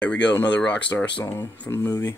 There we go, another Rockstar song from the movie.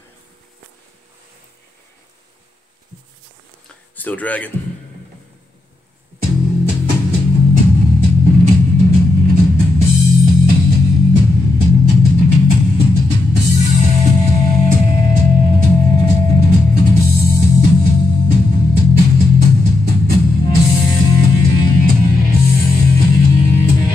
Steel Dragon.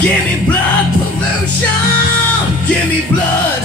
Give me blood pollution. Give me blood.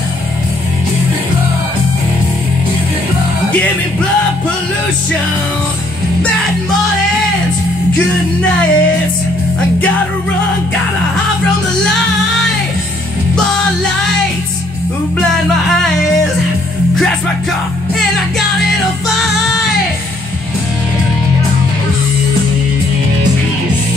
Give me blood pollution. Bad mornings, good nights. I gotta run,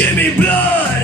Give me blood.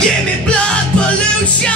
Give me blood pollution.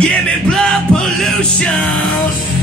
Give me blood pollution.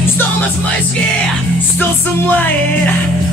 Stole my whiskey, stole some wine.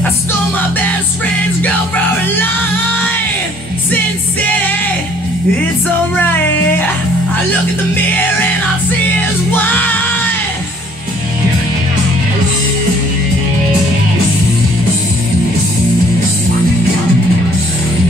I stole my best friend's girl for a line. Sin City, it's alright.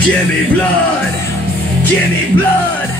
Give me blood. Give me blood.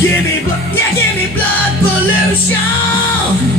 Give me blood. Yeah, give me blood pollution.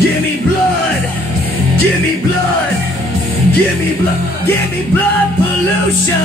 Give me blood. Give me blood. Give me blood. Give me blood pollution.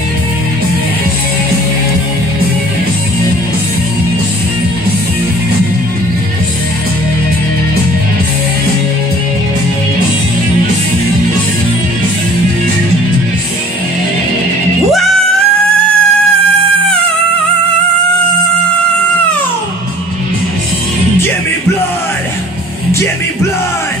Give me blood.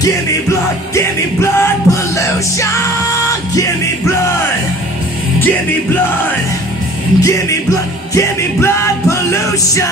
Give me blood. Give me blood pollution. Give me blood. Give me blood. Give me blood. Give me blood pollution.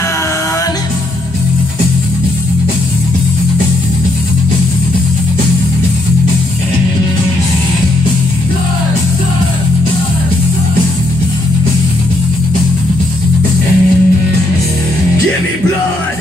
Give me blood.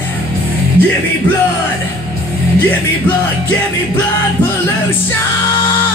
Give me blood. Give me blood. Give me blood pollution.